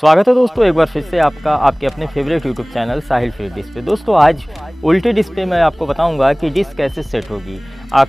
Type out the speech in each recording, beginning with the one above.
स्वागत है दोस्तों, एक बार फिर से आपका, आपके अपने favourite YouTube channel Sahil free display दोस्तों, आज उल्टी डिस्प्ले मैं आपको बताऊँगा कि डिस्क कैसे सेट होगी।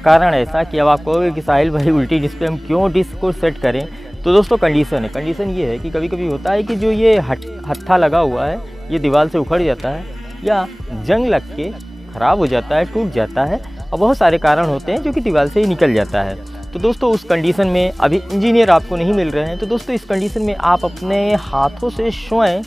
कारण ऐसा कि अब आप कहोगे कि साहिल भाई, उल्टी डिस्प्ले हम क्यों डिस्क को सेट करें? तो दोस्तों कंडीशन है। कंडीशन ये है कि कभी कभी होता है कि जो ये हत्था लगा हुआ है, ये दीवार से उखड़ जाता है या जंग लग के ख़राब हो जाता है, टूट जाता है और बहुत सारे कारण होते हैं जो कि दीवार से ही निकल जाता है। तो दोस्तों, उस कंडीशन में अभी इंजीनियर आपको नहीं मिल रहे हैं तो दोस्तों, इस कंडीशन में आप अपने हाथों से स्वयं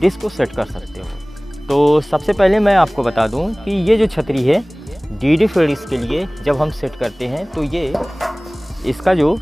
डिस्क को सेट कर सकते हो। तो सबसे पहले मैं आपको बता दूँ कि ये जो छतरी है डी डी फ्रेडिस के लिए जब हम सेट करते हैं तो ये इसका जो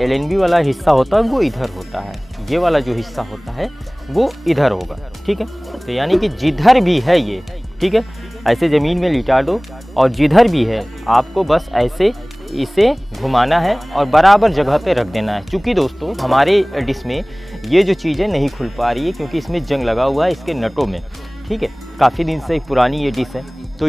एल एन बी वाला हिस्सा होता है, वो इधर होता है। ये वाला जो हिस्सा होता है, वो इधर होगा, ठीक है? तो यानी कि जिधर भी है ये, ठीक है? ऐसे ज़मीन में लिटा दो और जिधर भी है, आपको बस ऐसे इसे घुमाना है और बराबर जगह पे रख देना है। क्योंकि दोस्तों, हमारे डिश में ये जो चीज़ें नहीं खुल पा रही है, क्योंकि इसमें जंग लगा हुआ है इसके नटों में, ठीक है? काफ़ी दिन से पुरानी ये डिश है तो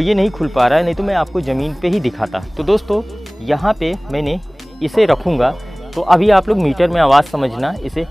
ये नहीं खुल पा रहा है, नहीं तो मैं आपको ज़मीन पे ही दिखाता। तो दोस्तों, यहाँ पे मैंने इसे रखूँगा तो अभी आप लोग मीटर में आवाज़ समझना इसे।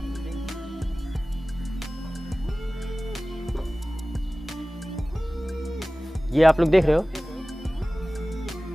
ये आप लोग देख रहे हो?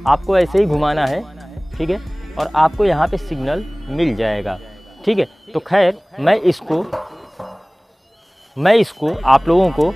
आपको ऐसे ही घुमाना है ठीक है? और आपको यहाँ पे सिग्नल मिल जाएगा। ठीक है? तो खैर, मैं इसको मैं इसको, आप लोगों को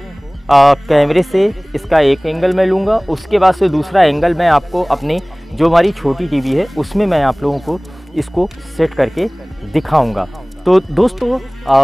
कैमरे से इसका एक एंगल मैं लूँगा। उसके बाद से दूसरा एंगल मैं आपको अपनी, जो हमारी छोटी टीवी है, उसमें मैं आप लोगों को इसको सेट करके दिखाऊँगा। तो दोस्तों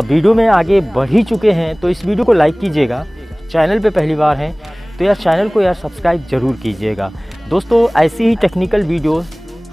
वीडियो में आगे बढ़ ही चुके हैं तो इस वीडियो को लाइक कीजिएगा। चैनल पे पहली बार हैं तो यार चैनल को यार सब्सक्राइब ज़रूर कीजिएगा। दोस्तों, ऐसी ही टेक्निकल वीडियो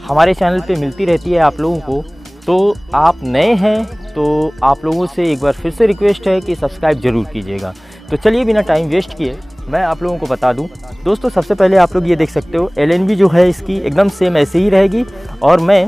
हमारे चैनल पे मिलती रहती है आप लोगों को। तो आप नए हैं तो आप लोगों से एक बार फिर से रिक्वेस्ट है कि सब्सक्राइब ज़रूर कीजिएगा। तो चलिए बिना टाइम वेस्ट किए, मैं आप लोगों को बता दूँ। दोस्तों, सबसे पहले आप लोग ये देख सकते हो एल जो है इसकी एकदम सेम ऐसे ही रहेगी। और मैं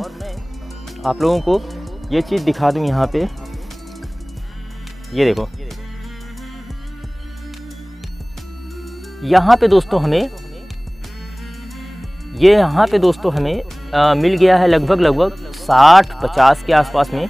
आप लोगों को ये चीज़ दिखा दूँ यहाँ पर ये देखो। यहाँ पे दोस्तों हमें, ये यहाँ पे दोस्तों हमें आ, मिल गया है लगभग लगभग साठ पचास के आसपास में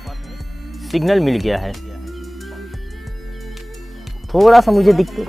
सिग्नल मिल गया है। थोड़ा सा मुझे दिखते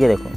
ये देखो।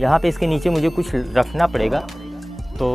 यहाँ पे इसके नीचे मुझे कुछ रखना पड़ेगा। तो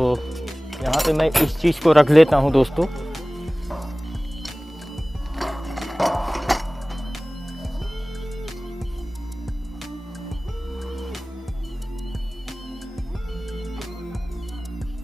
यहाँ पे मैं इस चीज़ को रख लेता हूँ दोस्तों।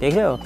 देख रहे हो?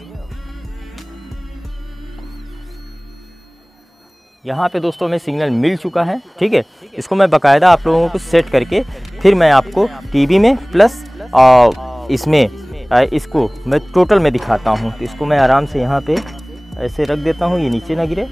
यहाँ पे दोस्तों हमें सिग्नल मिल चुका है, ठीक है? इसको मैं बकायदा आप लोगों को सेट करके फिर मैं आपको टीवी में प्लस इसमें इसको मैं टोटल में दिखाता हूँ। तो इसको मैं आराम से यहाँ पे ऐसे रख देता हूँ, ये नीचे ना गिरे।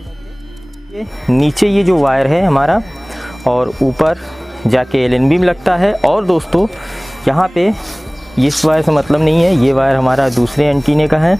नीचे ये जो वायर है हमारा, और ऊपर जाके एल में लगता है। और दोस्तों, यहाँ पे इस वायर से मतलब नहीं है, ये वायर हमारा दूसरे एंटीने का है,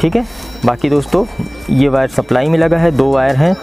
ठीक है? बाकी दोस्तों, ये वायर सप्लाई में लगा है, दो वायर हैं,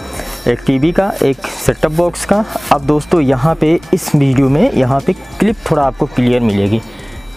एक टीवी का, एक सेटअप बॉक्स का। अब दोस्तों, यहाँ पे इस वीडियो में यहाँ पे क्लिप थोड़ा आपको क्लियर मिलेगी।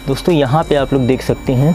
दोस्तों, यहाँ पे आप लोग देख सकते हैं,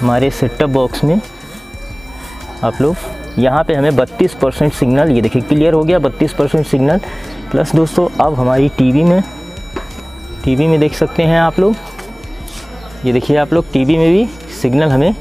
हमारे सेटअप बॉक्स में आप लोग, यहाँ पे हमें 32 परसेंट सिग्नल, ये देखिए क्लियर हो गया 32 परसेंट सिग्नल। प्लस दोस्तों, अब हमारी टीवी में टीवी में देख सकते हैं आप लोग ये देखिए आप लोग टीवी में भी सिग्नल हमें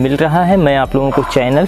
मिल रहा है। मैं आप लोगों को चैनल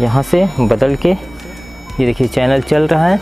यहाँ से बदल के, ये देखिए चैनल चल रहा है।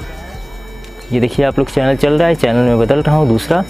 ये देखिए आप लोग चैनल चल रहा है चैनल में बदल रहा हूँ, दूसरा।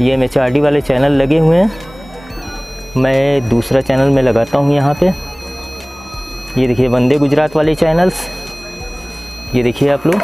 ये एम वाले चैनल लगे हुए हैं। मैं दूसरा चैनल में लगाता हूँ यहाँ पे। ये देखिए वंदे गुजरात वाले चैनल्स ये देखिए आप लोग,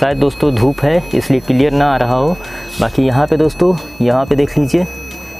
शायद दोस्तों धूप है, इसलिए क्लियर ना आ रहा हो। बाकी यहाँ पे दोस्तों, यहाँ पे देख लीजिए।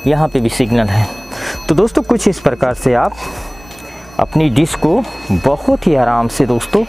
यहाँ पे भी सिग्नल है। तो दोस्तों, कुछ इस प्रकार से आप अपनी डिश को बहुत ही आराम से दोस्तों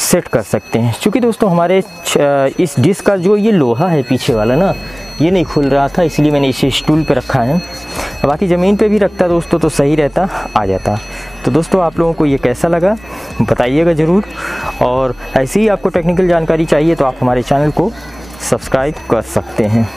सेट कर सकते हैं। क्योंकि दोस्तों, हमारे इस डिश का जो ये लोहा है पीछे वाला ना, ये नहीं खुल रहा था, इसलिए मैंने इसे स्टूल पे रखा है। बाकी ज़मीन पे भी रखता दोस्तों तो सही रहता, आ जाता। तो दोस्तों, आप लोगों को ये कैसा लगा, बताइएगा ज़रूर। और ऐसी ही आपको टेक्निकल जानकारी चाहिए तो आप हमारे चैनल को सब्सक्राइब कर सकते हैं।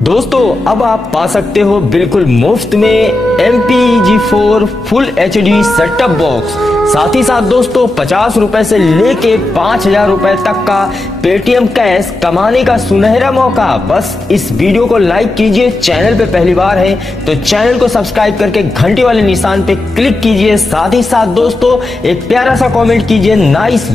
दोस्तों, अब आप पा सकते हो बिल्कुल मुफ़्त में M P G four full H D setup box साथ ही साथ दोस्तों, पचास रुपए से लेके पाँच हज़ार रुपए तक का पेटीएम कैश कमाने का सुनहरा मौका। बस इस वीडियो को लाइक कीजिए, चैनल पे पहली बार है तो चैनल को सब्सक्राइब करके घंटी वाले निशान पे क्लिक कीजिए। साथ ही साथ दोस्तों, एक प्यारा सा कमेंट कीजिए नाइस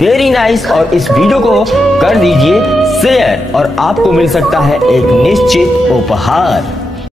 वेरी नाइस और इस वीडियो को कर दीजिए शेयर और आपको मिल सकता है एक निश्चित उपहार।